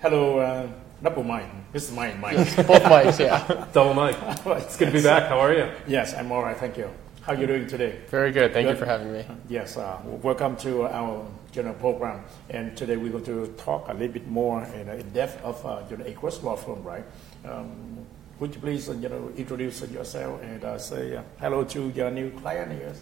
Hello, uh, double mic. This is my mic. Both mics, yeah. Double Mike. It's good to be back. How are you? yes, I'm all right. Thank you. How are you doing today? Very good. Thank you for having me. Yes, uh, welcome to our general program. And today we're going to talk a little bit more in, in depth of uh, you know, Aquas Law Firm, right? Um, would you please uh, you know, introduce yourself and uh, say uh, hello to your new client here,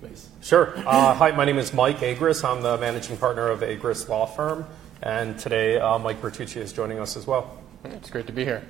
please? Sure. Uh, hi, my name is Mike Agris. I'm the managing partner of Agris Law Firm. And today, uh, Mike Bertucci is joining us as well. It's great to be here.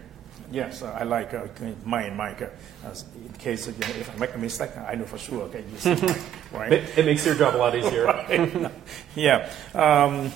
Yes, uh, I like uh, mine, Mike. Uh, in case uh, you know, if I make a mistake, I know for sure. Okay, you see Mike, right? It, it makes your job a lot easier. yeah. Um,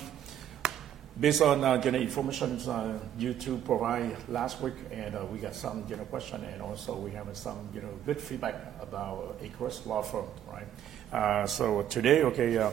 based on uh, you know, information uh, you two provide last week, and uh, we got some you know question, and also we have some you know good feedback about Acres Law Firm, right? Uh, so today, okay,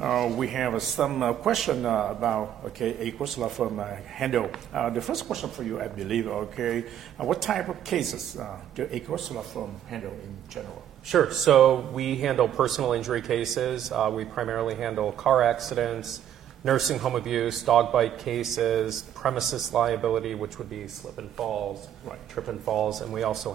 uh, we have some uh, question uh, about okay Law Firm uh, handle. Uh, the first question for you, I believe, okay, uh, what type of cases uh, do Acres Law Firm handle in general? Sure. So we handle personal injury cases. Uh, we primarily handle car accidents, nursing home abuse, dog bite cases, premises liability, which would be slip and falls, Right. trip and falls, and we also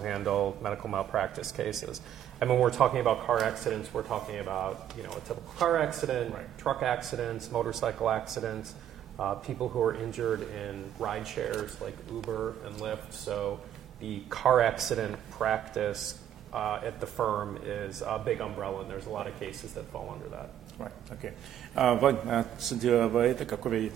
handle medical malpractice cases. And when we're talking about car accidents, we're talking about you know a typical car accident, Right. truck accidents, motorcycle accidents, uh, people who are injured in ride shares like Uber and Lyft. So the car accident practice uh, at the firm is a big umbrella, and there's a lot of cases that fall under that. Right, okay. À, vâng, à, xin thưa với tất cả quý vị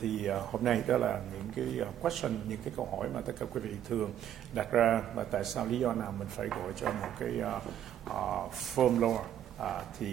thì à, hôm nay đó là những cái à, question, những cái câu hỏi mà tất cả quý vị thường đặt ra và tại sao lý do nào mình phải gọi cho một cái à, uh, firm law uh, ờ, thì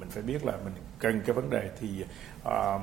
mình phải biết là mình cần cái vấn đề thì uh,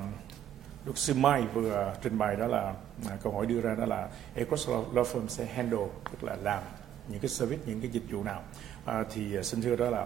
luật sư Mai vừa trình bày đó là uh, câu hỏi đưa ra đó là Equus Law Law Firm sẽ handle tức là làm những cái service những cái dịch vụ nào. Uh, thì à, xin thưa đó là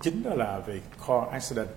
chính đó là về car accident.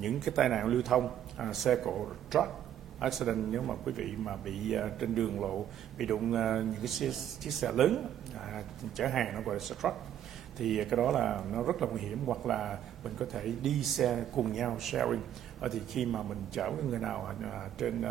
Những cái tai nạn lưu thông uh, xe cộ truck accident nếu mà quý vị mà bị uh, trên đường lộ bị đụng uh, những cái chiếc xe lớn uh, chở hàng nó gọi là xe truck thì cái đó là nó rất là nguy hiểm. Hoặc là mình có thể đi xe cùng nhau sharing. Ờ, thì khi mà mình chở cái người nào à, à, trên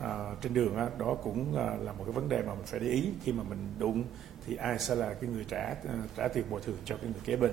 à, trên đường đó cũng là một cái vấn đề mà mình phải để ý. Khi mà mình đụng thì ai sẽ là cái người trả trả tiền bồi thường cho cái người kế bên.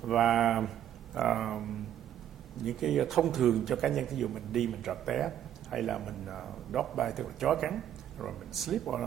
Và những cái thông thường cho cá nhân ví dụ mình đi mình trật té hay là mình uh, bay tức là chó cắn rồi mình slip or,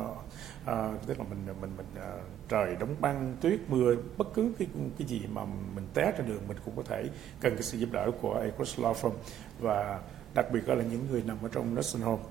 à, tức là mình mình mình à, trời đóng băng tuyết mưa bất cứ cái cái gì mà mình té trên đường mình cũng có thể cần cái sự giúp đỡ của Across Law Firm. Và đặc biệt là những người nằm ở trong nursing home.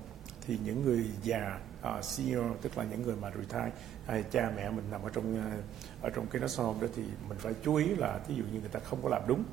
Thì những người già uh, senior tức là những người mà retire hay cha mẹ mình nằm ở trong uh, ở trong cái nursing home đó thì mình phải chú ý là ví dụ như người ta không có làm đúng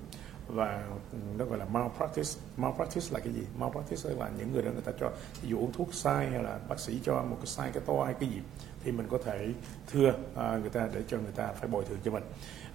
và ừ, nó gọi là malpractice. Malpractice là cái gì? Malpractice là những người đó người ta cho ví dụ uống thuốc sai hay là bác sĩ cho một cái sai cái to hay cái gì thì mình có thể thưa à, người ta để cho người ta phải bồi thường cho mình.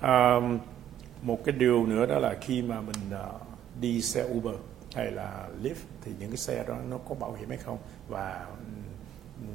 À, một cái điều nữa đó là khi mà mình à, đi xe Uber hay là Lyft thì những cái xe đó nó có bảo hiểm hay không? Và ừ,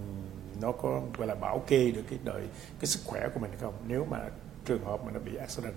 nó có gọi là bảo kê được cái đời cái sức khỏe của mình hay không? Nếu mà trường hợp mà nó bị accident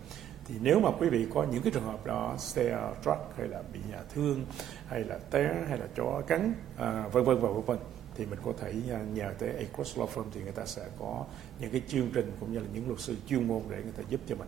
thì nếu mà quý vị có những cái trường hợp đó xe truck hay là bị nhà thương hay là té hay là chó cắn à, vân vân và vân vân thì mình có thể à, nhờ tới Across Law Firm thì người ta sẽ có những cái chương trình cũng như là những luật sư chuyên môn để người ta giúp cho mình.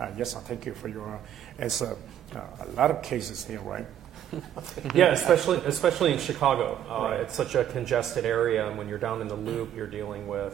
Uh, yes, I thank you for your answer. Uh, a lot of cases here, right? Yeah, especially especially in Chicago. Uh, Right. It's such a congested area, and when you're down in the loop, you're dealing with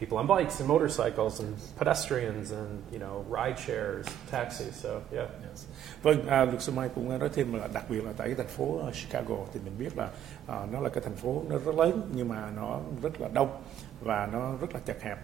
people on bikes and motorcycles and pedestrians and you know ride shares, taxis. So yeah. Yes. Vâng, à, luật sư Mai cũng à, nói thêm là đặc biệt là tại cái thành phố à, Chicago thì mình biết là à, nó là cái thành phố nó rất lớn nhưng mà nó rất là đông và nó rất là chật hẹp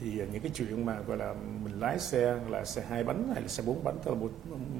thì à, những cái chuyện mà gọi là mình lái xe là xe hai bánh hay là xe bốn bánh tức là một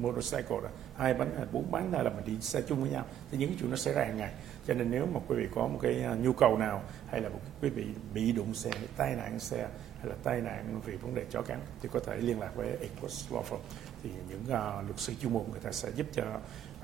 motorcycle là hai bánh hay bốn bánh hay là mình đi xe chung với nhau thì những cái chuyện nó xảy ra hàng ngày cho nên nếu mà quý vị có một cái à, nhu cầu nào hay là một quý vị bị đụng xe tai nạn xe hay là tai nạn vì vấn đề chó cắn thì có thể liên lạc với Equus Law Firm thì những uh, luật sư chuyên môn người ta sẽ giúp cho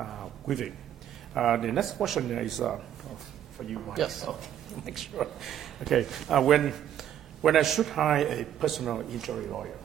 uh, quý vị. Uh, the next question is uh, for you, Mike. Yes. So, make sure. Okay. Uh, when when I should hire a personal injury lawyer?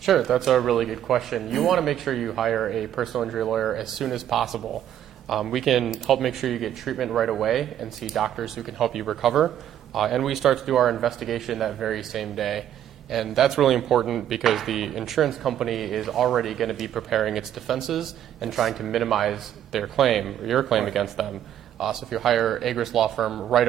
Sure, that's a really good question. You want to make sure you hire a personal injury lawyer as soon as possible. Um, we can help make sure you get treatment right away and see doctors who can help you recover. Uh, and we start to do our investigation that very same day. And that's really important because the insurance company is already going to be preparing its defenses and trying to minimize their claim or your claim against them. Uh, so if you hire Agris Law Firm right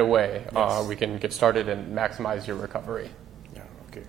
away, uh, Yes. we can get started and maximize your recovery. Dạ, ok.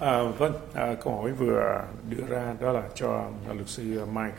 À, vâng, à, câu hỏi vừa đưa ra đó là cho luật sư Mike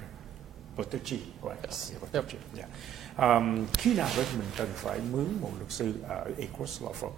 Bertucci. Right. Yes. Yeah, Bertucci. Yeah. Um, khi nào đó thì mình cần phải mướn một luật sư ở Equus Law Firm?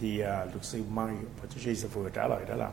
Thì à, luật sư Bertucci sẽ vừa trả lời đó là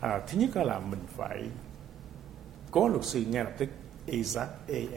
à, thứ nhất là mình phải có luật sư ngay lập tức ASAP,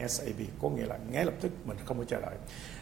ASAP có nghĩa là ngay lập tức mình không có chờ đợi.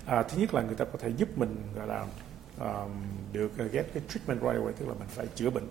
À, thứ nhất là người ta có thể giúp mình gọi là um, được uh, get cái treatment right away tức là mình phải chữa bệnh.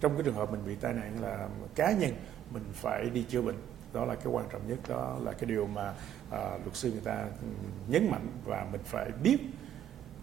Trong cái trường hợp mình bị tai nạn là cá nhân mình phải đi chữa bệnh. Đó là cái quan trọng nhất, đó là cái điều mà à, luật sư người ta nhấn mạnh và mình phải biết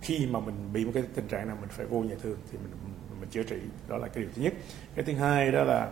khi mà mình bị một cái tình trạng nào mình phải vô nhà thương thì mình mình chữa trị. Đó là cái điều thứ nhất. Cái thứ hai đó là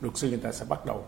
luật sư người ta sẽ bắt đầu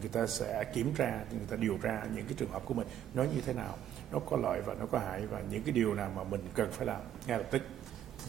người ta sẽ kiểm tra người ta điều tra những cái trường hợp của mình nó như thế nào nó có lợi và nó có hại và những cái điều nào mà mình cần phải làm ngay lập tức.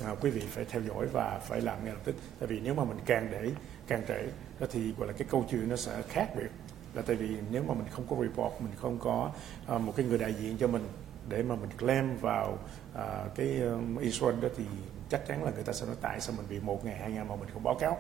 À, quý vị phải theo dõi và phải làm ngay lập tức. Tại vì nếu mà mình càng để càng trễ thì gọi là cái câu chuyện nó sẽ khác biệt. Là tại vì nếu mà mình không có report mình không có uh, một cái người đại diện cho mình để mà mình claim vào uh, cái um, insurance đó thì chắc chắn là người ta sẽ nói tại sao mình bị một ngày hai ngày mà mình không báo cáo.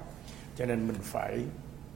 Cho nên mình phải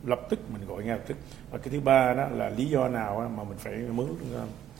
lập tức mình gọi ngay lập tức. Và cái thứ ba đó là lý do nào mà mình phải mướn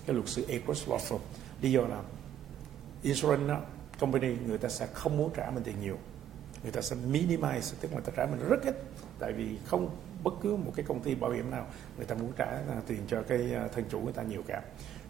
cái luật sư equus Law Firm? Lý do nào? Insurance đó, company người ta sẽ không muốn trả mình tiền nhiều. Người ta sẽ minimize tức là người ta trả mình rất ít tại vì không bất cứ một cái công ty bảo hiểm nào người ta muốn trả tiền cho cái à, thân chủ người ta nhiều cả.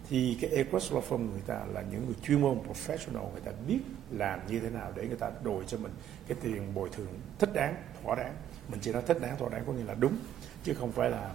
Thì cái Equus Law Firm người ta là những người chuyên môn professional người ta biết làm như thế nào để người ta đổi cho mình cái tiền bồi thường thích đáng thỏa đáng. Mình chỉ nói thích đáng thỏa đáng có nghĩa là đúng chứ không phải là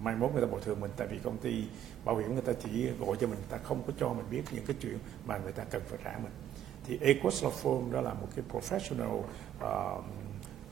mai mốt người ta bồi thường mình. Tại vì công ty bảo hiểm người ta chỉ gọi cho mình người ta không có cho mình biết những cái chuyện mà người ta cần phải trả mình. Thì Equus Law Firm đó là một cái professional uh,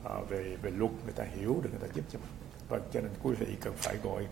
Ờ, về về luật người ta hiểu được người ta giúp cho mình. Và cho nên quý vị cần phải gọi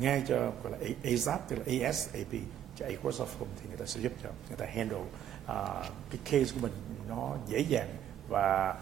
ngay cho gọi là ASAP tức là ASAP cho Equus Law Firm thì người ta sẽ giúp cho. Người ta handle uh, cái case của mình nó dễ dàng và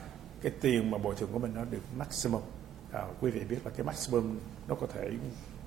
cái tiền mà bồi thường của mình nó được maximum. Uh, quý vị biết là cái maximum nó có thể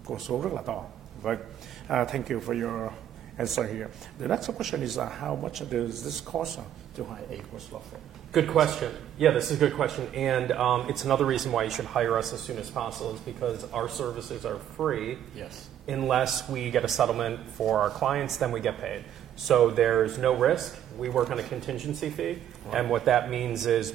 con số rất là to. Vâng. Uh, thank you for your answer here. The next question is uh, how much does this cost uh, to hire a course law firm Good question. Yeah, this is a good question. And um, it's another reason why you should hire us as soon as possible is because our services are free Yes. unless we get a settlement for our clients, then we get paid. So there's no risk. We work on a contingency fee. And what that means is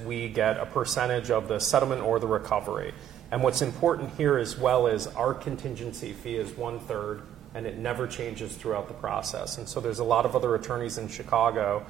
we get a percentage of the settlement or the recovery. And what's important here as well is our contingency fee is one third and it never changes throughout the process. And so there's a lot of other attorneys in Chicago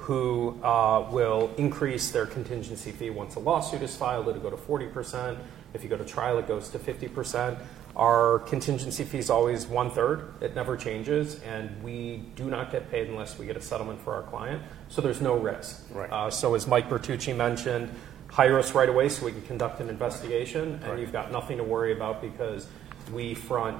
who uh, will increase their contingency fee once a lawsuit is filed. It'll go to 40%. If you go to trial, it goes to 50%. Our contingency fee is always one third. It never changes, and we do not get paid unless we get a settlement for our client. So there's no risk. Right. Uh, so as Mike Bertucci mentioned, hire us right away so we can conduct an investigation, and Right. you've got nothing to worry about because we front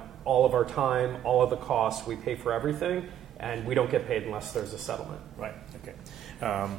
all of our time, all of the costs, we pay for everything, and we don't get paid unless there's a settlement. Right, okay. Um,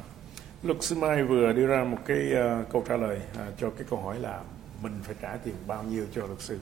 luật sư Mai vừa đưa ra một cái uh, câu trả lời uh, cho cái câu hỏi là mình phải trả tiền bao nhiêu cho luật sư.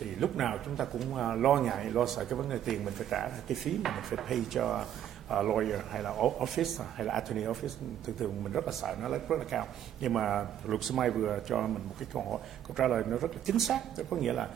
Thì lúc nào chúng ta cũng uh, lo ngại, lo sợ cái vấn đề tiền mình phải trả cái phí mà mình phải pay cho uh, lawyer hay là office hay là attorney office thường thường mình rất là sợ nó rất là cao. Nhưng mà luật sư Mai vừa cho mình một cái câu hỏi, câu trả lời nó rất là chính xác, có nghĩa là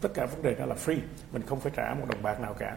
tất cả vấn đề đó là free, mình không phải trả một đồng bạc nào cả.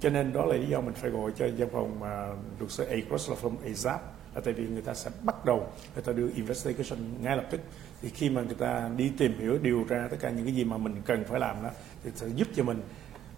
Cho nên đó là lý do mình phải gọi cho văn phòng uh, luật sư A Cross Law Firm ASAP là tại vì người ta sẽ bắt đầu người ta đưa investigation ngay lập tức. Thì khi mà người ta đi tìm hiểu điều tra tất cả những cái gì mà mình cần phải làm đó thì sẽ giúp cho mình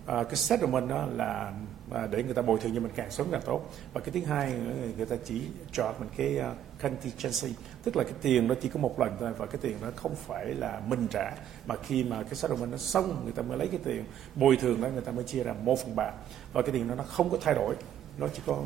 à, cái mình đó là à, để người ta bồi thường cho mình càng sớm càng tốt. Và cái thứ hai người ta chỉ cho mình cái uh, contingency tức là cái tiền đó chỉ có một lần thôi và cái tiền đó không phải là mình trả. Mà khi mà cái settlement nó xong người ta mới lấy cái tiền bồi thường đó người ta mới chia ra một phần ba. Và cái tiền đó nó không có thay đổi nó chỉ có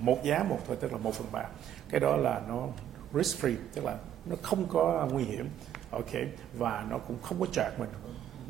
một giá một thôi tức là một phần ba. Cái đó là nó risk free tức là nó không có nguy hiểm. Ok và nó cũng không có chạc mình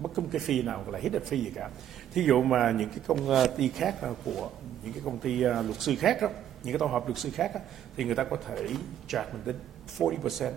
bất cứ một cái fee nào là hidden fee gì cả thí dụ mà những cái công ờ, ty khác ờ, của những cái công ty ờ, luật sư khác đó những cái tổ hợp luật sư khác đó, thì người ta có thể charge mình đến 40%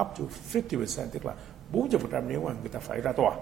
up to 50% tức là 40% nếu mà người ta phải ra tòa.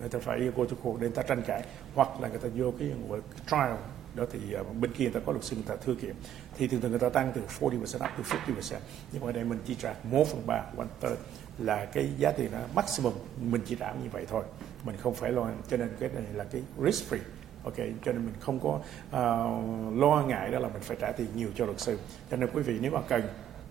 Người ta phải go to court để người ta tranh cãi hoặc là người ta vô cái, cái trial đó thì bên kia người ta có luật sư người ta thưa kiện. Thì thường thường người ta tăng từ 40% up to 50% nhưng mà ở đây mình chỉ trả 1 phần 3 one third là cái giá tiền nó maximum mình chỉ trả như vậy thôi. Mình không phải lo cho nên cái này là cái risk free. Ok cho nên mình không có uh, lo ngại đó là mình phải trả tiền nhiều cho luật sư. Cho nên quý vị nếu mà cần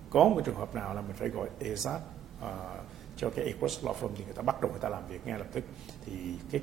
có một trường hợp nào là mình phải gọi ESAT uh, ờ, cho cái Equus Law Firm thì người ta bắt đầu người ta làm việc ngay lập tức thì cái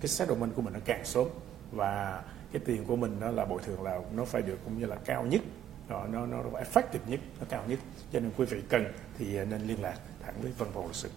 cái settlement của mình nó càng sớm và cái tiền của mình nó là bồi thường là nó phải được cũng như là cao nhất. Nó nó nó effective nhất nó cao nhất. Cho nên quý vị cần thì nên liên lạc thẳng với văn phòng luật sư.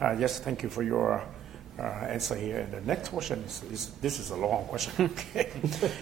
Uh, yes, thank you for your uh, answer here. And the next question is, is this is a long question. okay.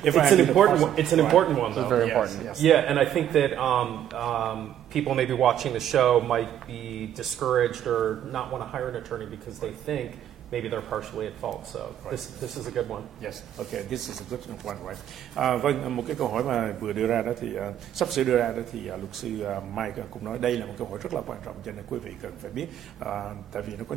it's an important one. It's an important one, though. It's very yes, important. Yes. Yeah, and I think that um, um, people maybe watching the show might be discouraged or not want to hire an attorney because they think maybe they're partially at fault. So Right. this this is a good one. Yes, okay, this is a good one, right? À, vâng, một cái câu hỏi mà vừa đưa ra đó thì uh, sắp sửa đưa ra đó thì uh, luật sư uh, Mike cũng nói đây là một câu hỏi rất là quan trọng cho nên quý vị cần phải biết uh, tại vì nó có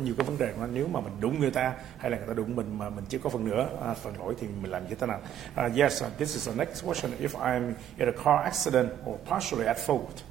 nhiều cái vấn đề mà nếu mà mình đúng người ta hay là người ta đúng mình mà mình chưa có phần nữa uh, phần lỗi thì mình làm như thế nào? Uh, yes, uh, this is the next question. If I'm in a car accident or partially at fault,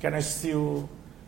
can I still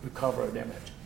recover damage?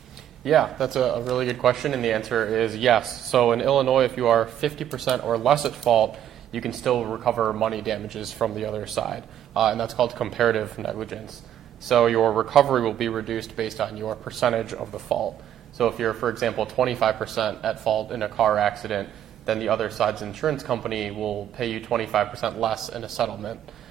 Yeah, that's a, really good question, and the answer is yes. So in Illinois, if you are 50% or less at fault, you can still recover money damages from the other side, uh, and that's called comparative negligence. So your recovery will be reduced based on your percentage of the fault. So if you're, for example, 25% at fault in a car accident, then the other side's insurance company will pay you 25% less in a settlement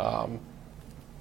um,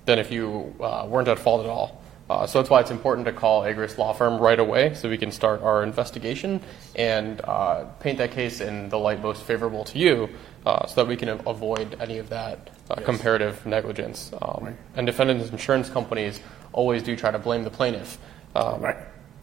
than if you uh, weren't at fault at all. Uh, so that's why it's important to call Agris Law Firm right away so we can start our investigation and uh, paint that case in the light most favorable to you uh, so that we can avoid any of that uh, Yes. comparative negligence. Um, Right. And defendants insurance companies always do try to blame the plaintiff. Um, Right.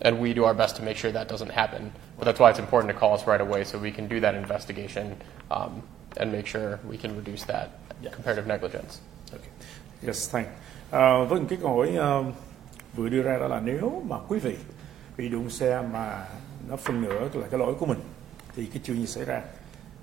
And we do our best to make sure that doesn't happen. But that's why it's important to call us right away so we can do that investigation um, and make sure we can reduce that Yeah. comparative negligence. Okay. Yes, thank. À, vâng, cái câu hỏi ờ, vừa đưa ra đó là nếu mà quý vị bị đụng xe mà nó phần nửa là cái lỗi của mình thì cái chuyện gì xảy ra?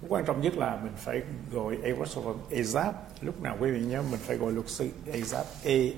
Quan trọng nhất là mình phải gọi ASAP. Lúc nào quý vị nhớ mình phải gọi luật sư ASAP,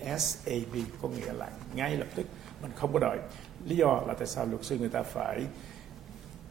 ASAP có nghĩa là ngay lập tức, mình không có đợi. Lý do là tại sao luật sư người ta phải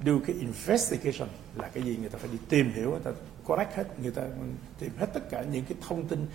do cái investigation là cái gì người ta phải đi tìm hiểu người ta correct hết người ta tìm hết tất cả những cái thông tin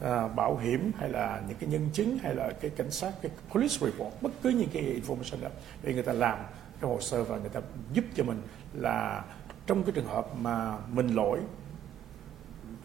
à, bảo hiểm hay là những cái nhân chứng hay là cái cảnh sát cái police report bất cứ những cái information đó để người ta làm cái hồ sơ và người ta giúp cho mình là trong cái trường hợp mà mình lỗi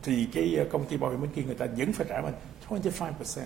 thì cái công ty bảo hiểm bên kia người ta vẫn phải trả mình 25%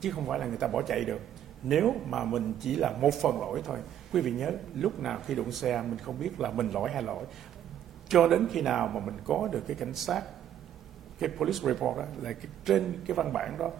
chứ không phải là người ta bỏ chạy được. Nếu mà mình chỉ là một phần lỗi thôi quý vị nhớ lúc nào khi đụng xe mình không biết là mình lỗi hay lỗi. Cho đến khi nào mà mình có được cái cảnh sát cái police report đó là cái, trên cái văn bản đó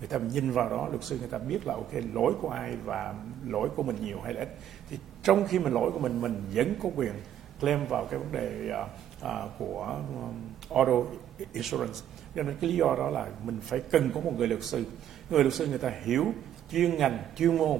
người ta nhìn vào đó luật sư người ta biết là ok lỗi của ai và lỗi của mình nhiều hay là ít. Thì trong khi mình lỗi của mình mình vẫn có quyền claim vào cái vấn đề uh, uh, của um, auto insurance. Cho nên cái lý do đó là mình phải cần có một người luật sư. Người luật sư người ta hiểu chuyên ngành chuyên môn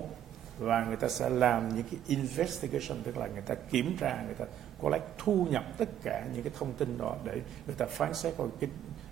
và người ta sẽ làm những cái investigation tức là người ta kiểm tra người ta collect thu nhập tất cả những cái thông tin đó để người ta phán xét coi cái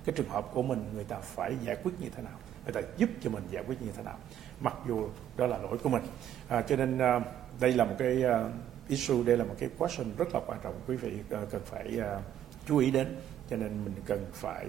cái trường hợp của mình người ta phải giải quyết như thế nào? Người ta giúp cho mình giải quyết như thế nào? Mặc dù đó là lỗi của mình. À, cho nên à, đây là một cái à, issue đây là một cái question rất là quan trọng quý vị à, cần phải à, chú ý đến. Cho nên mình cần phải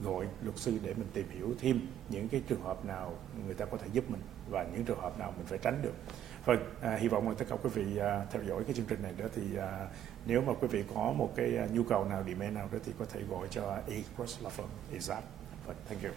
gọi luật sư để mình tìm hiểu thêm những cái trường hợp nào người ta có thể giúp mình và những trường hợp nào mình phải tránh được. Vâng, à, hy vọng là tất cả quý vị à, theo dõi cái chương trình này đó thì à, nếu mà quý vị có một cái nhu cầu nào, demand nào đó thì có thể gọi cho A. Vâng, thank you.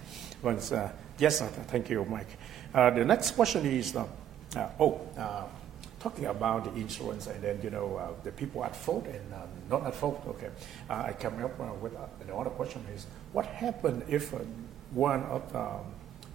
Uh, yes, uh, thank you, Mike. Uh, the next question is, uh, uh, oh, uh, talking about the insurance and then you know uh, the people at fault and um, not at fault. Okay, uh, I come up uh, with uh, another question: is what happened if uh, one of um,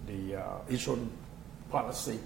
the uh, insurance policy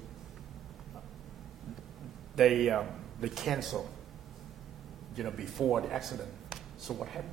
they um, they cancel, you know, before the accident. So what happened?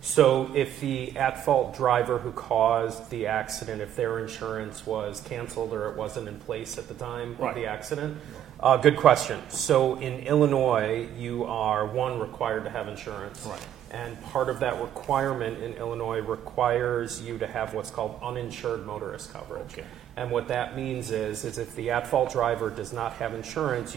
So if the at-fault driver who caused the accident, if their insurance was canceled or it wasn't in place at the time Right. of the accident, uh, good question. So in Illinois, you are one required to have insurance, Right. and part of that requirement in Illinois requires you to have what's called uninsured motorist coverage. Okay. And what that means is, is if the at-fault driver does not have insurance,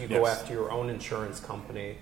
you go after your own insurance company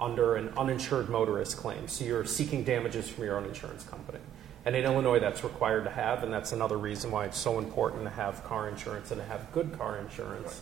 under an uninsured motorist claim. So you're seeking damages from your own insurance company. And in Illinois, that's required to have, and that's another reason why it's so important to have car insurance and to have good car insurance.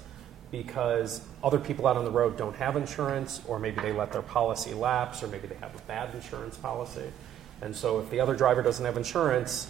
Because other people out on the road don't have insurance, or maybe they let their policy lapse, or maybe they have a bad insurance policy. And so if the other driver doesn't have insurance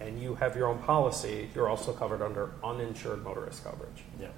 and you have your own policy, you're also covered under uninsured motorist coverage. Yeah.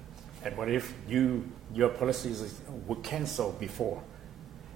And what if you your policies were canceled before?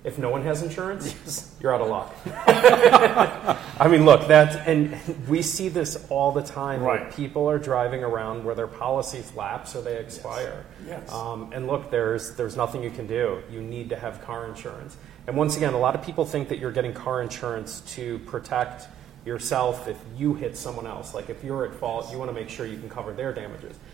If no one has insurance, you're out of luck. I mean, look, that's and we see this all the time. where Right. people are driving around where their policies lapse or they expire. Yes. Um, and look, there's there's nothing you can do. You need to have car insurance. And once again, a lot of people think that you're getting car insurance to protect yourself if you hit someone else. Like if you're at fault, you want to make sure you can cover their damages.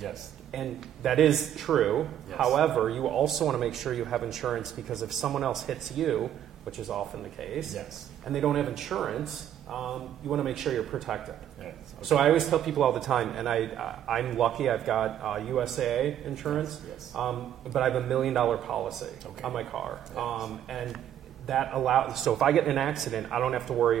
Yes. And that is true. Yes. However, you also want to make sure you have insurance because if someone else hits you, which is often the case, Yes. and they don't have insurance, um, you want to make sure you're protected. Yes. So I always tell people all the time, and I, I I'm lucky. I've got uh, USAA insurance, Yes. Um, but I have a million dollar policy Okay. on my car, um, and that allows. So if I get in an accident, I don't have to worry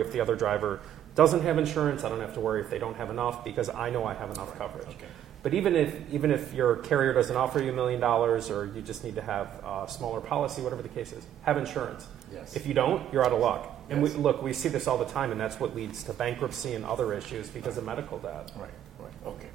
if the other driver doesn't have insurance. I don't have to worry if they don't have enough because I know I have enough coverage. Okay. But even if even if your carrier doesn't offer you a million dollars, or you just need to have a smaller policy, whatever the case is, have insurance. Yes. If you don't, you're out of luck. And we, look, we see this all the time, and that's what leads to bankruptcy and other issues because of medical debt. Right, right, okay.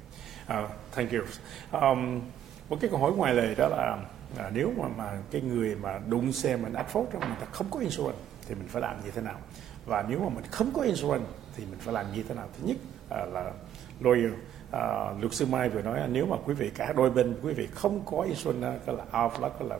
Uh, thank you. Um, một cái câu hỏi ngoài lề đó là à, nếu mà mà cái người mà đụng xe mình ách phốt mà người ta không có insurance thì mình phải làm như thế nào? Và nếu mà mình không có insurance thì mình phải làm như thế nào? Thứ nhất à, là lawyer à, luật sư Mai vừa nói nếu mà quý vị cả đôi bên quý vị không có insurance đó là out đó là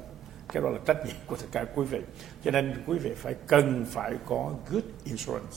cái đó là trách nhiệm của tất cả quý vị. Cho nên quý vị phải cần phải có good insurance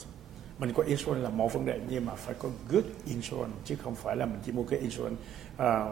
mình có insurance là một vấn đề nhưng mà phải có good insurance chứ không phải là mình chỉ mua cái insurance uh, à,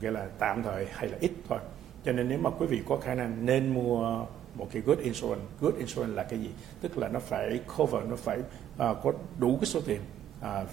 gọi là tạm thời hay là ít thôi cho nên nếu mà quý vị có khả năng nên mua một cái good insurance. Good insurance là cái gì? Tức là nó phải cover nó phải uh, có đủ cái số tiền. Uh,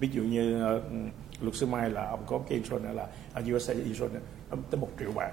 ví dụ như uh, luật sư Mai là ông có cái insurance là uh, USA insurance tới một triệu bạc.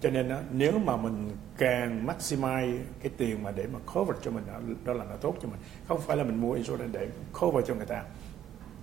Cho nên á, nếu mà mình càng maximize cái tiền mà để mà cover cho mình đó, đó là nó tốt cho mình. Không phải là mình mua insurance để cover cho người ta.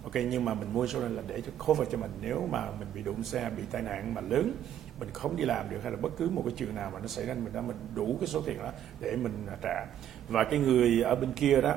Ok nhưng mà mình mua insurance là để cho cover cho mình. Nếu mà mình bị đụng xe bị tai nạn mà lớn mình không đi làm được hay là bất cứ một cái chuyện nào mà nó xảy ra mình đã mình đủ cái số tiền đó để mình trả. Và cái người ở bên kia đó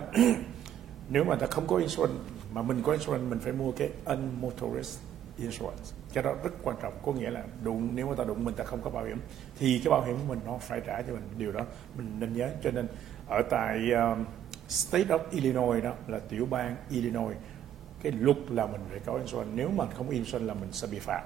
nếu mà ta không có insurance mà mình có insurance mình phải mua cái unmotorist insurance. Cái đó rất quan trọng có nghĩa là đụng nếu mà ta đụng mình ta không có bảo hiểm. Thì cái bảo hiểm của mình nó phải trả cho mình điều đó mình nên nhớ. Cho nên ở tại um, state of Illinois đó là tiểu bang Illinois cái luật là mình phải có insurance. Nếu mà không insurance là mình sẽ bị phạt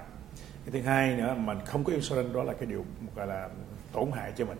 cái thứ hai nữa mình không có insurance đó là cái điều gọi là tổn hại cho mình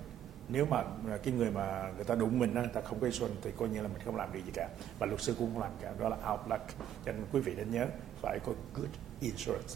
nếu mà à, cái người mà người ta đụng mình đó, người ta không có insurance thì coi như là mình không làm gì gì cả và luật sư cũng không làm cả đó là out luck cho nên quý vị nên nhớ phải có good insurance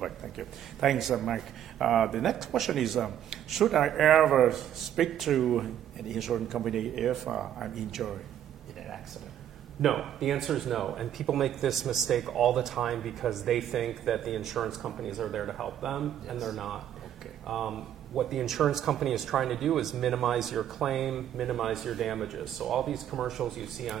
Right, thank you. Thanks, uh, Mike. Uh, the next question is, um, should I ever speak to an insurance company if uh, I'm injured in an accident? No, the answer is no. And people make this mistake all the time because they think that the insurance companies are there to help them, and they're not. Okay. Um, what the insurance company is trying to do is minimize your claim, minimize your damages. So all these commercials you see on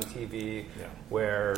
TV Yeah. where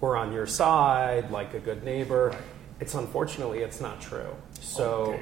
we're on your side, like a good neighbor, Right. it's unfortunately it's not true. So Okay.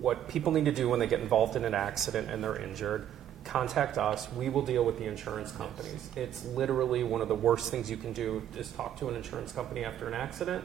what people need to do when they get involved in an accident and they're injured, contact us. We will deal with the insurance companies. It's literally one of the worst things you can do is talk to an insurance company after an accident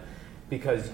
because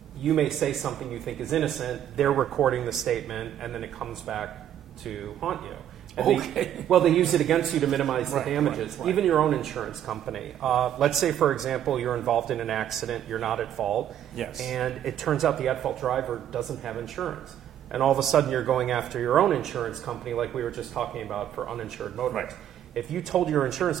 you may say something you think is innocent, they're recording the statement, and then it comes back to haunt you. And they- Okay. well, they use it against you to minimize the right, damages. right. Even your own insurance company. Uh, let's say, for example, you're involved in an accident, you're not at fault, Yes. and it turns out the at fault driver doesn't have insurance. And all of a sudden, you're going after your own insurance company, like we were just talking about for uninsured motorists. Right. If you told your insurance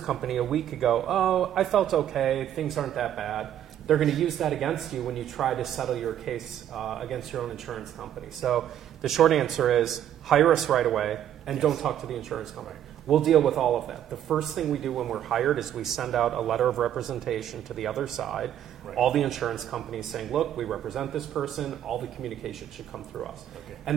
company a week ago, oh, I felt okay, things aren't that bad, they're going to use that against you when you try to settle your case uh, against your own insurance company. So the short answer is hire us right away and yes. don't talk to the insurance company. We'll deal with all of that. The first thing we do when we're hired is we send out a letter of representation to the other side Right. All the insurance companies saying, look, we represent this person, all the communication should come through us. Okay. And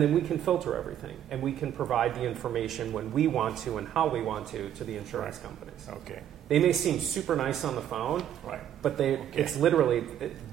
then we can filter everything and we can provide the information when we want to and how we want to to the insurance right. companies. Okay. They may seem super nice on the phone, right. but they okay. it's literally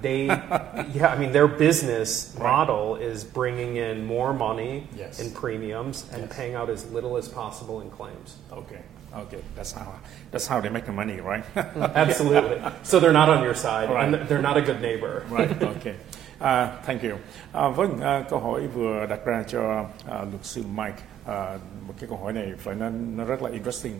they yeah, I mean their business right. model is bringing in more money yes. in premiums and yes. paying out as little as possible in claims. Okay. Okay, that's how that's how they make the money, right? Absolutely. So they're not on your side, right. and they're not a good neighbor. right. Okay. Uh, thank you. Uh, vâng, uh, câu hỏi vừa đặt ra cho uh, luật sư Mike. Uh, một cái câu hỏi này phải nó, nó rất là interesting,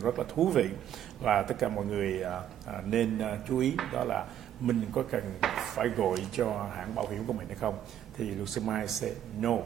rất là thú vị và tất cả mọi người uh, nên uh, chú ý đó là mình có cần phải gọi cho hãng bảo hiểm của mình hay không thì luật sư Mike sẽ no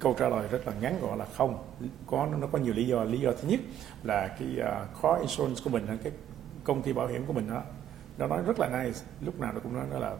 câu trả lời rất là ngắn gọn là không. Có nó có nhiều lý do. Lý do thứ nhất là cái à, uh, car insurance của mình cái công ty bảo hiểm của mình đó nó nói rất là nice lúc nào nó cũng nói đó là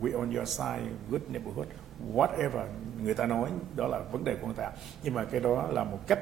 we on your side good neighborhood. Whatever người ta nói đó là vấn đề của người ta. Nhưng mà cái đó là một cách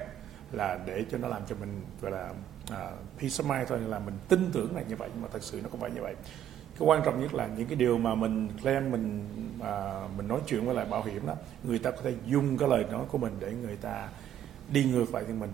là để cho nó làm cho mình gọi là uh, peace of mind thôi là mình tin tưởng là như vậy. Nhưng mà thật sự nó không phải như vậy cái quan trọng nhất là những cái điều mà mình claim mình à, mình nói chuyện với lại bảo hiểm đó người ta có thể dùng cái lời nói của mình để người ta đi ngược lại thì mình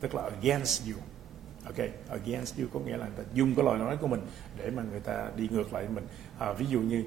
tức là against you. Ok against you có nghĩa là người ta dùng cái lời nói của mình để mà người ta đi ngược lại mình. À, ví dụ như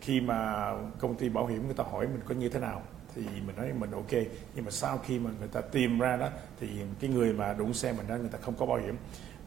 khi mà công ty bảo hiểm người ta hỏi mình có như thế nào thì mình nói mình ok nhưng mà sau khi mà người ta tìm ra đó thì cái người mà đụng xe mình đó người ta không có bảo hiểm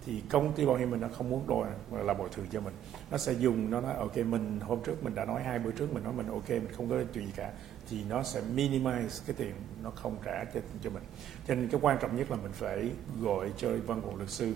thì công ty bảo hiểm mình nó không muốn đòi là bồi thường cho mình. Nó sẽ dùng nó nói ok mình hôm trước mình đã nói hai bữa trước mình nói mình ok mình không có chuyện gì cả. Thì nó sẽ minimize cái tiền nó không trả cho, cho mình. Cho nên cái quan trọng nhất là mình phải gọi cho văn phòng luật sư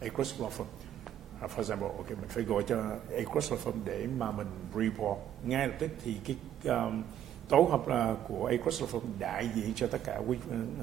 Across Law Firm. Uh, for example ok mình phải gọi cho Across Law Firm để mà mình report. Ngay lập tức thì cái um, tổ hợp là của A Law Firm đại diện cho tất cả quý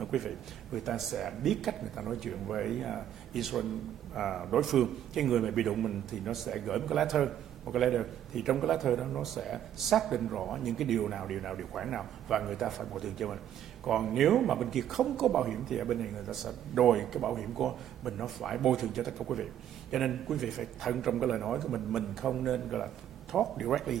uh, quý vị. Người ta sẽ biết cách người ta nói chuyện với uh, Israel uh, đối phương. Cái người mà bị đụng mình thì nó sẽ gửi một cái lá thư một cái letter. Thì trong cái lá thư đó nó sẽ xác định rõ những cái điều nào điều nào điều khoản nào và người ta phải bồi thường cho mình. Còn nếu mà bên kia không có bảo hiểm thì ở bên này người ta sẽ đòi cái bảo hiểm của mình nó phải bồi thường cho tất cả quý vị. Cho nên quý vị phải thận trong cái lời nói của mình. Mình không nên gọi là talk directly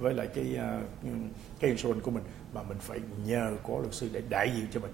với lại cái cái insurance của mình mà mình phải nhờ có luật sư để đại diện cho mình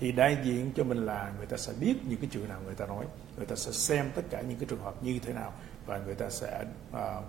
thì đại diện cho mình là người ta sẽ biết những cái chuyện nào người ta nói người ta sẽ xem tất cả những cái trường hợp như thế nào và người ta sẽ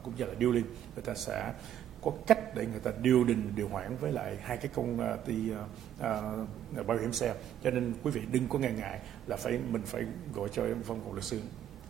cũng như là điều linh người ta sẽ có cách để người ta điều đình điều hoãn với lại hai cái công ty uh, uh, bảo hiểm xe cho nên quý vị đừng có ngần ngại là phải mình phải gọi cho văn phòng luật sư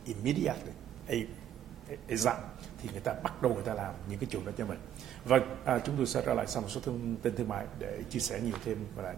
immediately a, a, thì người ta bắt đầu người ta làm những cái chuyện đó cho mình Vâng, à, chúng tôi sẽ trở lại sau một số thông tin thương mại để chia sẻ nhiều thêm và là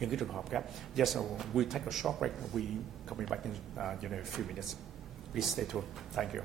những cái trường hợp khác. Yes, so we take a short break. We coming back in uh, you know, a few minutes. Please stay tuned. Thank you.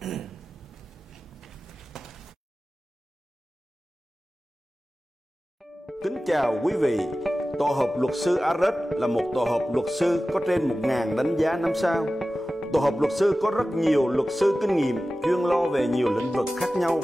Kính chào quý vị. Tổ hợp luật sư Ares là một tổ hợp luật sư có trên 1.000 đánh giá năm sao Tổ hợp luật sư có rất nhiều luật sư kinh nghiệm chuyên lo về nhiều lĩnh vực khác nhau.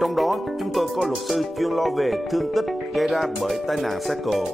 Trong đó, chúng tôi có luật sư chuyên lo về thương tích gây ra bởi tai nạn xe cộ,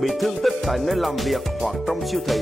bị thương tích tại nơi làm việc hoặc trong siêu thị,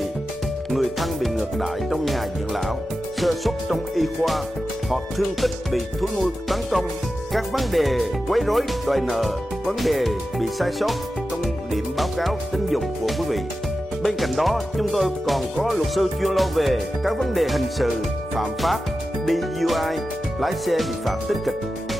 người thân bị ngược đãi trong nhà dưỡng lão, sơ suất trong y khoa hoặc thương tích bị thú nuôi tấn công, các vấn đề quấy rối đòi nợ, vấn đề bị sai sót trong điểm báo cáo tín dụng của quý vị. Bên cạnh đó, chúng tôi còn có luật sư chuyên lo về các vấn đề hình sự, phạm pháp, DUI, lái xe bị phạt tích kịch,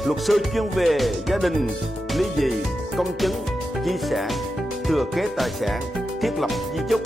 luật sư chuyên về gia đình, ly dị, công chứng, di sản, thừa kế tài sản, thiết lập di chúc,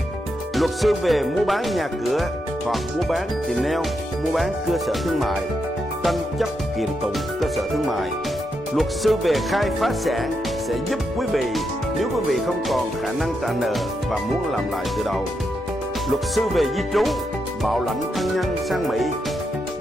luật sư về mua bán nhà cửa hoặc mua bán tiền neo, mua bán cơ sở thương mại, tranh chấp kiện tụng cơ sở thương mại. Luật sư về khai phá sản sẽ giúp quý vị nếu quý vị không còn khả năng trả nợ và muốn làm lại từ đầu. Luật sư về di trú, bảo lãnh thân nhân sang Mỹ,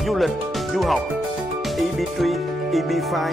du lịch, du học, EB3, EB5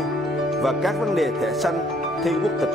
và các vấn đề thẻ xanh, thi quốc tịch,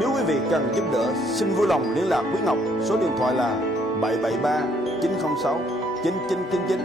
Nếu quý vị cần giúp đỡ, xin vui lòng liên lạc quý Ngọc. Số điện thoại là 773 906 9999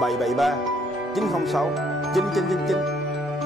773 906 9999.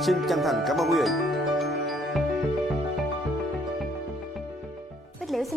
Xin chân thành cảm ơn quý vị.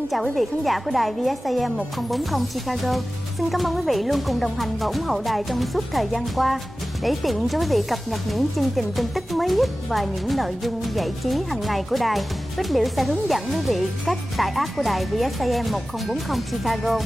Chào quý vị khán giả của đài VSAM 1040 Chicago. Xin cảm ơn quý vị luôn cùng đồng hành và ủng hộ đài trong suốt thời gian qua. Để tiện cho quý vị cập nhật những chương trình tin tức mới nhất và những nội dung giải trí hàng ngày của đài, Bích Liễu sẽ hướng dẫn quý vị cách tải app của đài VSAM 1040 Chicago.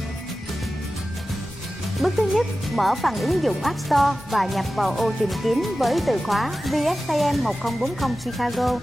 Bước thứ nhất, mở phần ứng dụng App Store và nhập vào ô tìm kiếm với từ khóa VSAM 1040 Chicago.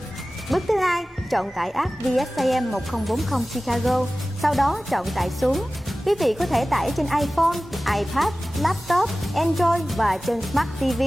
Bước thứ hai, chọn tải app VSAM 1040 Chicago, sau đó chọn tải xuống. Quý vị có thể tải trên iPhone, iPad, laptop, Android và trên Smart TV.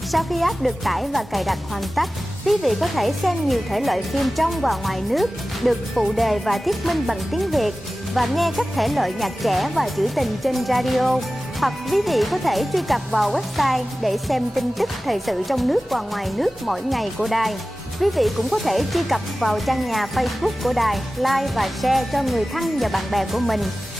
Sau khi app được tải và cài đặt hoàn tất, quý vị có thể xem nhiều thể loại phim trong và ngoài nước, được phụ đề và thuyết minh bằng tiếng Việt và nghe các thể loại nhạc trẻ và trữ tình trên radio. Hoặc quý vị có thể truy cập vào website để xem tin tức thời sự trong nước và ngoài nước mỗi ngày của đài. Quý vị cũng có thể truy cập vào trang nhà Facebook của đài, like và share cho người thân và bạn bè của mình.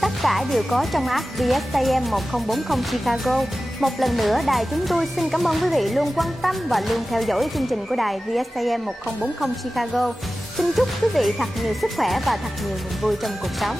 Tất cả đều có trong app VSTM 1040 Chicago. Một lần nữa, đài chúng tôi xin cảm ơn quý vị luôn quan tâm và luôn theo dõi chương trình của đài VSTM 1040 Chicago. Xin chúc quý vị thật nhiều sức khỏe và thật nhiều niềm vui trong cuộc sống.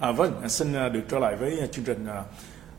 À, vâng, à, xin à, được trở lại với à, chương trình à,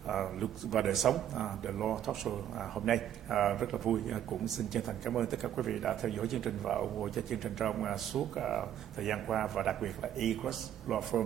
à, luật và đời sống à, The Law Talk Show à, hôm nay. À, rất là vui à, cũng xin chân thành cảm ơn tất cả quý vị đã theo dõi chương trình và ủng hộ cho chương trình trong à, suốt à, thời gian qua và đặc biệt là Egress Law Firm.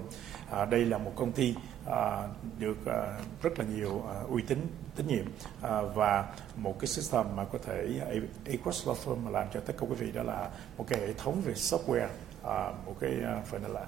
À, đây là một công ty à, được à, rất là nhiều à, uy tín tín nhiệm à, và một cái system mà có thể Egress Law Firm mà làm cho tất cả quý vị đó là một cái hệ thống về software à, một cái à, phải là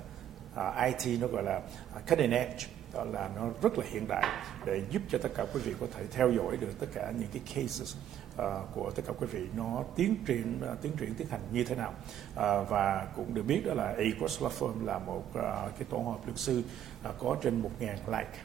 Ờ, uh, IT nó gọi là à, cutting edge đó là nó rất là hiện đại để giúp cho tất cả quý vị có thể theo dõi được tất cả những cái cases uh, của tất cả quý vị. Nó tiến triển uh, tiến triển tiến hành như thế nào? Uh, và cũng được biết đó là Equus Law Firm là một uh, cái tổ hợp luật sư uh, có trên 1.000 like.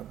Uh,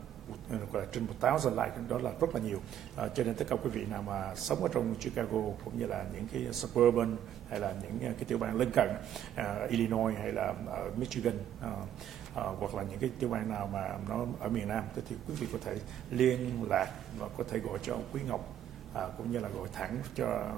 gọi là trên một thousand like đó là rất là nhiều. À, cho nên tất cả quý vị nào mà sống ở trong Chicago cũng như là những cái suburban hay là những à, cái tiểu bang lân cận uh, Illinois hay là uh, Michigan uh, uh, hoặc là những cái tiểu bang nào mà nó ở miền Nam thì quý vị có thể liên lạc và có thể gọi cho ông Quý Ngọc uh, cũng như là gọi thẳng cho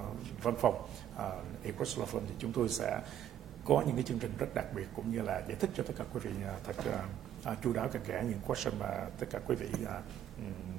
văn phòng uh, Equus Law Firm. Thì chúng tôi sẽ có những cái chương trình rất đặc biệt cũng như là giải thích cho tất cả quý vị uh, thật uh, uh, chu đáo cặn kẽ những question mà tất cả quý vị uh,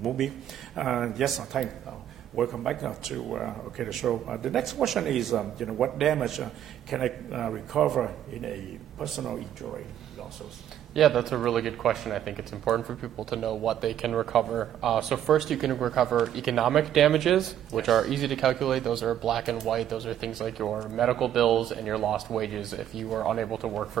muốn biết. Uh, yes, thank you. Welcome back uh, to uh, okay the show. Uh, the next question is, um, you know, what damage uh, can I uh, recover in a personal injury lawsuit? Yeah, that's a really good question. I think it's important for people to know what they can recover. Uh, so, first, you can recover economic damages, which are easy to calculate. Those are black and white. Those are things like your medical bills and your lost wages if you were unable to work for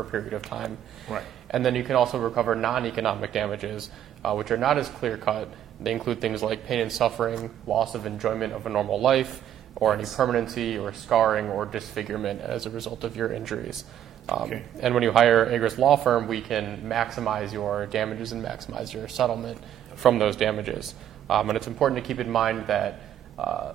a period of time. Right. And then you can also recover non economic damages, uh, which are not as clear cut. They include things like pain and suffering, loss of enjoyment of a normal life, or any permanency or scarring or disfigurement as a result of your injuries. Um, Okay. And when you hire Agris Law Firm, we can maximize your damages and maximize your settlement from those damages. Um, and it's important to keep in mind that uh,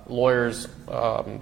lawyers um,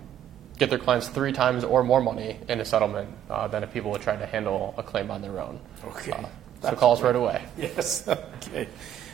get their clients three times or more money in a settlement uh, than if people would try to handle a claim on their own. Okay. Uh, so call us right away. Yes, okay.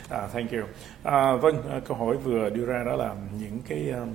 À, thank you. À, vâng, à, câu hỏi vừa đưa ra đó là những cái um,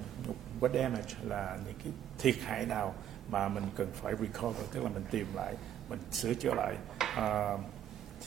what damage là những cái thiệt hại nào mà mình cần phải recover, tức là mình tìm lại, mình sửa chữa lại. À,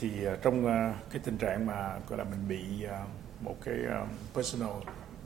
thì à, trong à, cái tình trạng mà gọi là mình bị à, một cái um, personal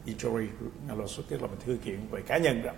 injury lawsuit tức là mình thư kiện về cá nhân đó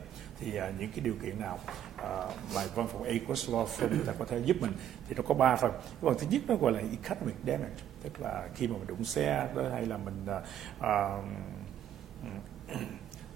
thì uh, những cái điều kiện nào uh, mà văn phòng Aquas Law Firm người ta có thể giúp mình thì nó có ba phần. Cái phần thứ nhất nó gọi là economic damage tức là khi mà mình đụng xe đó hay là mình uh,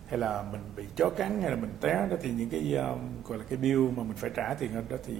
hay là mình bị chó cắn hay là mình té đó thì những cái um, gọi là cái bill mà mình phải trả tiền đó thì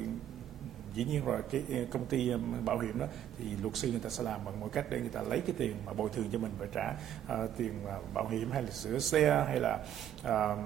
dĩ nhiên rồi cái công ty bảo hiểm đó thì luật sư người ta sẽ làm bằng mọi cách để người ta lấy cái tiền mà bồi thường cho mình phải trả uh, tiền bảo hiểm hay là sửa xe hay là uh,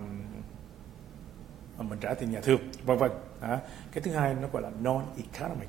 mà mình trả tiền nhà thương. Vân vân à, cái thứ hai nó gọi là non economic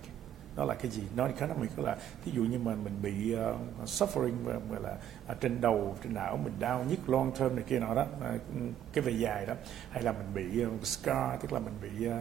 nó là cái gì? Non-economic là ví dụ như mà mình bị uh, suffering và gọi là ở trên đầu trên não mình đau nhức long term này kia nọ đó uh, cái về dài đó. Hay là mình bị uh, scar tức là mình bị uh,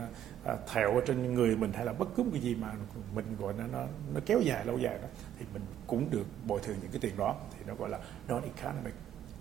uh, thẹo ở trên người mình hay là bất cứ cái gì mà mình gọi nó nó nó kéo dài lâu dài đó thì mình cũng được bồi thường những cái tiền đó. Thì nó gọi là non-economic.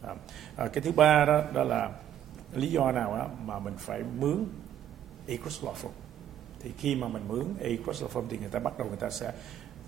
À, à, cái thứ ba đó đó là lý do nào đó mà mình phải mướn Equus Law Firm thì khi mà mình mướn Equus Law Firm thì người ta bắt đầu người ta sẽ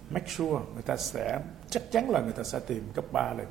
make sure người ta sẽ chắc chắn là người ta sẽ tìm gấp 3 lần.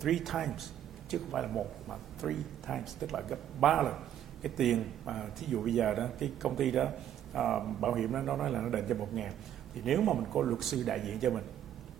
Three times chứ không phải là một mà three times tức là gấp 3 lần. Cái tiền mà thí dụ bây giờ đó cái công ty đó uh, bảo hiểm đó nó nói là nó đền cho một ngàn. Thì nếu mà mình có luật sư đại diện cho mình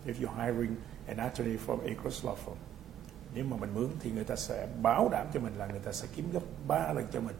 if you hiring an attorney from Equus Law Firm nếu mà mình mướn thì người ta sẽ bảo đảm cho mình là người ta sẽ kiếm gấp 3 lần cho mình.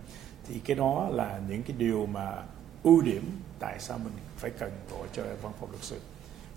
Thì cái đó là những cái điều mà ưu điểm tại sao mình phải cần gọi cho văn phòng luật sư.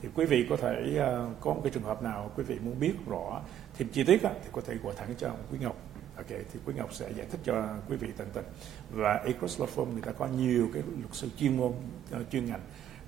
Thì quý vị có thể uh, có một cái trường hợp nào quý vị muốn biết rõ thêm chi tiết á, thì có thể gọi thẳng cho ông Quý Ngọc. Ok thì Quý Ngọc sẽ giải thích cho quý vị tận tình. Và Ecos Law Firm người ta có nhiều cái luật sư chuyên môn uh, chuyên ngành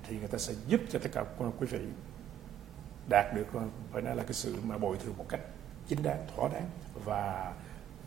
thì người ta sẽ giúp cho tất cả quý vị đạt được ờ, phải nói là cái sự mà bồi thường một cách chính đáng thỏa đáng và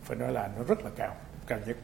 phải nói là nó rất là cao cao nhất.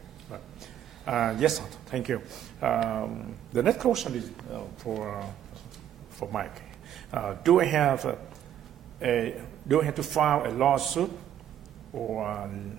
Uh, yes thank you. Um, the next question is uh, for for Mike. Uh, do I have a, a, do I have to file a lawsuit or um,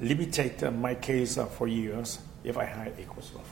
limitate uh, my case uh, for years if I hire Equals Law?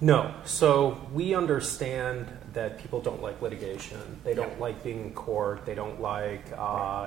No. So we understand that people don't like litigation. They don't Yeah. like being in court. They don't like uh,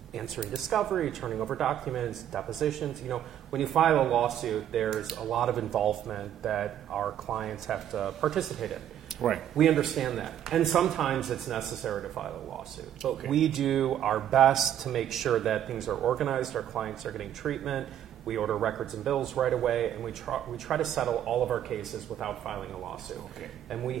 answering discovery, turning over documents, depositions. You know, when you file a lawsuit, there's a lot of involvement that our clients have to participate in. Right. We understand that. And sometimes it's necessary to file a lawsuit. But Okay. we do our best to make sure that things are organized, our clients are getting treatment, we order records and bills right away, and we try, we try to settle all of our cases without filing a lawsuit. Okay. And we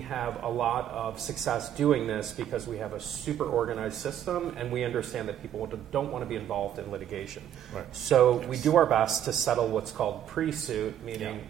have a lot of success doing this because we have a super organized system and we understand that people don't want to be involved in litigation. Right. So we do our best to settle what's called pre suit, meaning Yeah.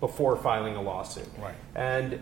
before filing a lawsuit. Right. And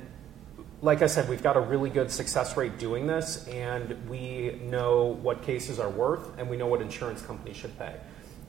like I said, we've got a really good success rate doing this, and we know what cases are worth, and we know what insurance companies should pay.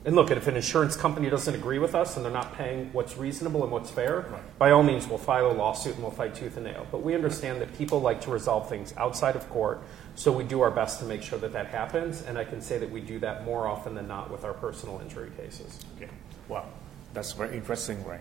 And look, if an insurance company doesn't agree with us and they're not paying what's reasonable and what's fair, Right. by all means, we'll file a lawsuit and we'll fight tooth and nail. But we understand that people like to resolve things outside of court, so we do our best to make sure that that happens, and I can say that we do that more often than not with our personal injury cases. Okay. Wow, that's very interesting, right?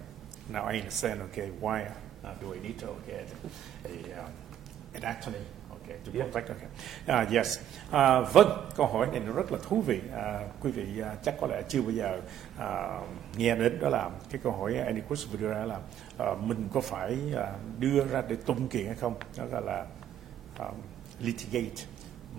Now I understand. Okay, why uh, do I need to get a um, an attorney? Chúng Yeah. contact Okay. Uh, yes. À, vâng, câu hỏi này nó rất là thú vị. À, quý vị à, chắc có lẽ chưa bao giờ à, nghe đến đó là cái câu hỏi Andy Cruz vừa đưa ra là à, mình có phải à, đưa ra để tung kiện hay không? Đó gọi là um, litigate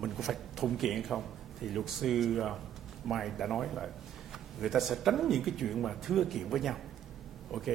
mình có phải thủng kiện hay không thì luật sư uh, Mai đã nói là người ta sẽ tránh những cái chuyện mà thưa kiện với nhau ok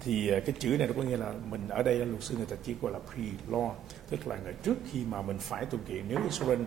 thì à, cái chữ này nó có nghĩa là mình ở đây luật sư người ta chỉ gọi là pre-law tức là người trước khi mà mình phải tụng kiện nếu Israel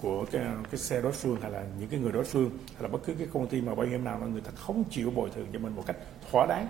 của cái, cái xe đối phương hay là những cái người đối phương hay là bất cứ cái công ty mà bảo hiểm nào mà người ta không chịu bồi thường cho mình một cách thỏa đáng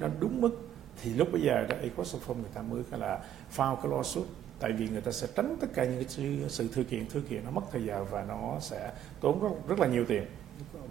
nó đúng mức thì lúc bây giờ đó form người ta mới gọi là file cái lawsuit. Tại vì người ta sẽ tránh tất cả những cái sự, sự thư kiện thư kiện nó mất thời giờ và nó sẽ tốn rất, rất là nhiều tiền.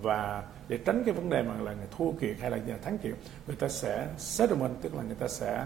Và để tránh cái vấn đề mà là người thua kiện hay là nhà thắng kiện người ta sẽ settlement tức là người ta sẽ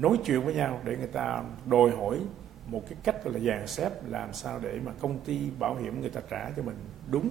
nói chuyện với nhau để người ta đòi hỏi một cái cách gọi là dàn xếp làm sao để mà công ty bảo hiểm người ta trả cho mình đúng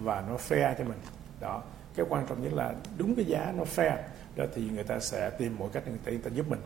và nó fair cho mình. Đó cái quan trọng nhất là đúng cái giá nó fair đó thì người ta sẽ tìm mọi cách để người ta, người ta giúp mình.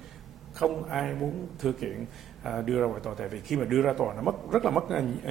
Không ai muốn thư kiện à, đưa ra ngoài tòa tại vì khi mà đưa ra tòa nó mất rất là mất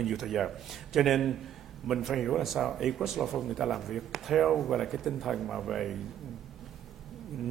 nhiều thời giờ cho nên mình phải hiểu là sao. Equus Law Firm người ta làm việc theo gọi là cái tinh thần mà về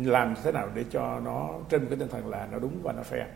làm thế nào để cho nó trên cái tinh thần là nó đúng và nó fair.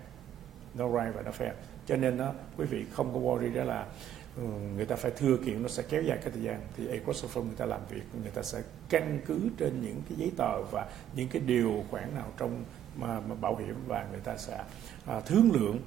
Nó right và nó fair. Cho nên đó quý vị không có worry đó là ừ, người ta phải thưa kiện nó sẽ kéo dài cái thời gian. Thì Equus Law Firm người ta làm việc người ta sẽ căn cứ trên những cái giấy tờ và những cái điều khoản nào trong mà, mà bảo hiểm và người ta sẽ à, thương lượng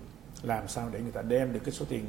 làm sao để người ta đem được cái số tiền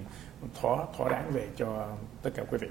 thỏa thỏa đáng về cho tất cả quý vị.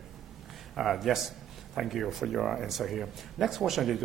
Uh, yes, thank you for your answer here. Next question is,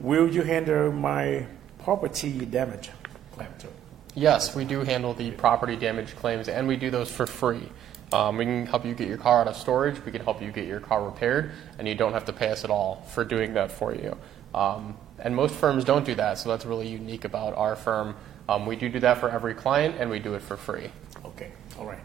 will you handle my property damage claim too? Yes, we do handle the property damage claims, and we do those for free. Um, we can help you get your car out of storage. We can help you get your car repaired, and you don't have to pay us at all for doing that for you. Um, and most firms don't do that, so that's really unique about our firm. Um, we do do that for every client, and we do it for free. Ok, alright.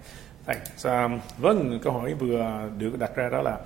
Thanks. Um, vâng, câu hỏi vừa được đặt ra đó là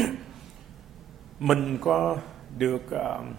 mình có được um,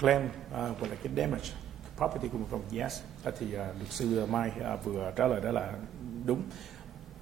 claim uh, gọi là cái damage property của một phòng Yes. À, thì uh, luật sư Mai uh, vừa trả lời đó là đúng.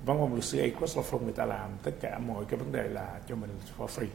Văn phòng luật sư A Cross Law Firm người ta làm tất cả mọi cái vấn đề là cho mình for free.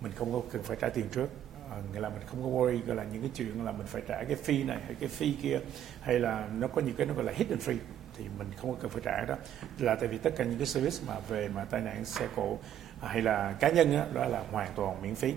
Mình không có cần phải trả tiền trước. À, nghĩa là mình không có worry gọi là những cái chuyện là mình phải trả cái fee này hay cái fee kia hay là nó có những cái nó gọi là hidden fee thì mình không cần phải trả đó. Là tại vì tất cả những cái service mà về mà tai nạn xe cộ à, hay là cá nhân đó, đó là hoàn toàn miễn phí.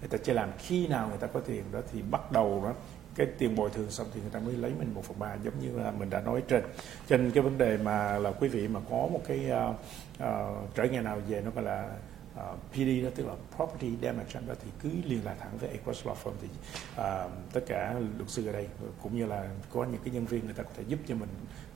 Người ta chỉ làm khi nào người ta có tiền đó thì bắt đầu đó cái tiền bồi thường xong thì người ta mới lấy mình một phần ba giống như là mình đã nói trên. Trên cái vấn đề mà là quý vị mà có một cái uh, uh, trở ngại nào về nó gọi là uh, PD đó tức là property damage đó thì cứ liên lạc thẳng với Equus Law Firm thì uh, tất cả luật sư ở đây cũng như là có những cái nhân viên người ta có thể giúp cho mình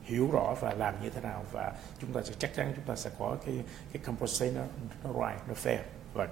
hiểu rõ và làm như thế nào và chúng ta sẽ chắc chắn chúng ta sẽ có cái cái compensation nó nó right nó fair right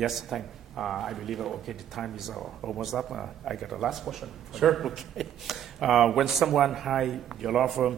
yes thank uh, I believe okay the time is uh, almost up uh, I got a last question Sure. okay uh, when someone hire your law firm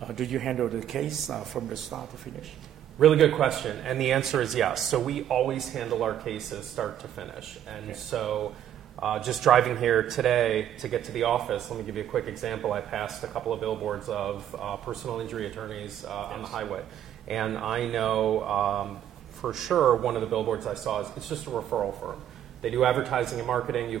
uh, do you handle the case uh, from the start to finish Really good question, and the answer is yes. So we always handle our cases start to finish, and Okay. so uh, just driving here today to get to the office. Let me give you a quick example. I passed a couple of billboards of uh, personal injury attorneys uh, on the highway, and I know um, for sure one of the billboards I saw is it's just a referral firm. They do advertising and marketing. You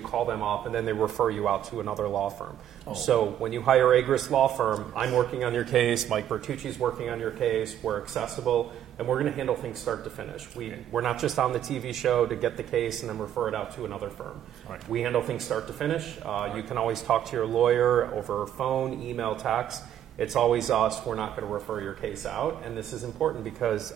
call them up, and then they refer you out to another law firm. So when you hire Agris Law Firm, I'm working on your case. Mike Bertucci's working on your case. We're accessible, and we're going to handle things start to finish. We we're not just on the TV show to get the case and then refer it out to another firm. Right. We handle things start to finish. Uh, you can always talk to your lawyer over phone, email, text. It's always us. We're not going to refer your case out, and this is important because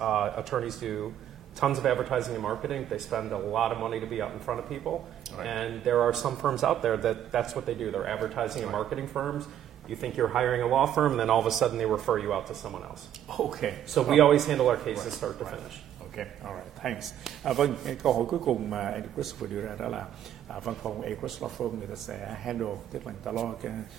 uh, attorneys do tons of advertising and marketing. They spend a lot of money to be out in front of people. Right. And there are some firms out there that that's what they do. They're advertising and marketing firms. You think you're hiring a law firm, and then all of a sudden they refer you out to someone else. okay So we always handle our cases start to Right. finish. Ok, alright, thanks. À, vâng, câu hỏi cuối cùng mà Andy Chris vừa đưa ra đó là à, văn phòng Across Law Firm người ta sẽ handle, tức là người ta lo cái,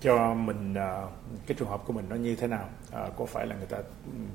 cho mình à, cái trường hợp của mình nó như thế nào. À, có phải là người ta ừm,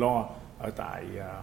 lo ở tại à,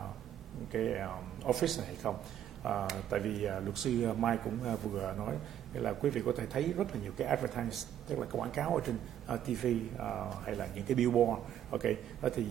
cái à, office này hay không? À, tại vì à, luật sư Mai cũng à, vừa nói nên là quý vị có thể thấy rất là nhiều cái advertise tức là cái quảng cáo ở trên ờ, uh, TV uh, ờ, hay là những cái billboard. Ok đó thì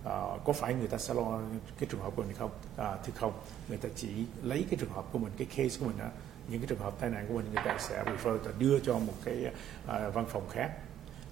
uh, có phải người ta sẽ lo cái trường hợp của mình không? Uh, thì không. Người ta chỉ lấy cái trường hợp của mình cái case của mình đó những cái trường hợp tai nạn của mình người ta sẽ refer và đưa cho một cái uh, văn phòng khác.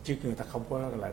Chứ người ta không có là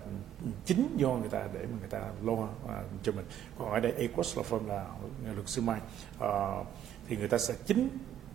chính do người ta để mà người ta lo uh, cho mình. Còn ở đây equus Law Firm là luật sư Mai. Uh, thì người ta sẽ chính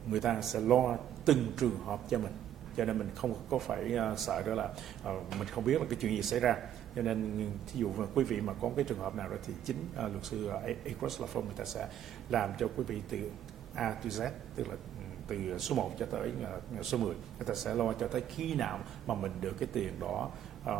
người ta sẽ lo từng trường hợp cho mình. Cho nên mình không có phải uh, sợ đó là uh, mình không biết là cái chuyện gì xảy ra. Cho nên thí dụ mà quý vị mà có cái trường hợp nào đó thì chính uh, luật sư à, Across Law Firm người ta sẽ làm cho quý vị từ A to Z tức là ừ, từ số 1 cho tới à, số 10 người ta sẽ lo cho tới khi nào mà mình được cái tiền đó à,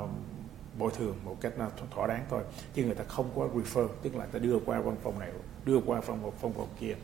bồi thường một cách thỏa- đáng thôi. Chứ người ta không có refer tức là người ta đưa qua văn phòng này đưa qua phòng phòng phòng kia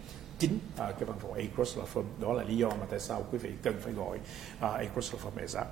chính à, cái văn phòng Across Law Firm đó là lý do mà tại sao quý vị cần phải gọi à, Across Law Firm ASAP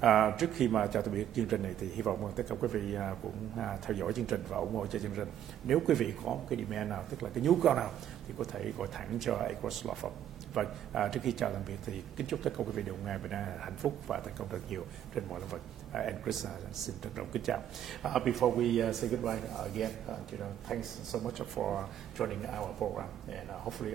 À, trước khi mà chào tạm biệt chương trình này thì hy vọng tất cả quý vị à, cũng à, theo dõi chương trình và ủng hộ cho chương trình. Nếu quý vị có một cái demand nào, tức là cái nhu cầu nào thì có thể gọi thẳng cho Across Law Firm. Vâng, à, trước khi chào tạm biệt thì kính chúc tất cả quý vị đều ngày bình an, hạnh phúc và thành công thật nhiều trên mọi lĩnh vực. Uh, and Chris uh, xin trân trọng kính chào. Uh, before we uh, say goodbye again, uh, you know, thanks so much for joining our program and uh, hopefully,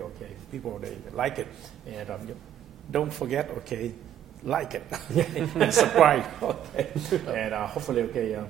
okay, people they like it and um, don't forget, okay, like it and subscribe. Okay, and uh, hopefully, okay, uh,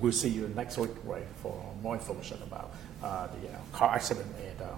we'll see you next week, right, for more information about uh, the uh, car accident and uh,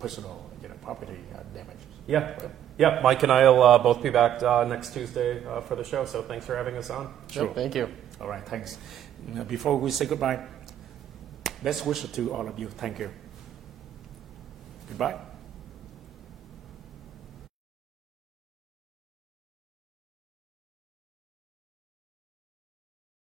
personal, you know, property uh, damage. Yeah. Yeah, Mike and I'll uh, both be back uh, next Tuesday uh, for the show, so thanks for having us on. Sure. Thank you. All right, thanks. Uh, Before we say goodbye, best wishes to all of you. Thank you. Goodbye.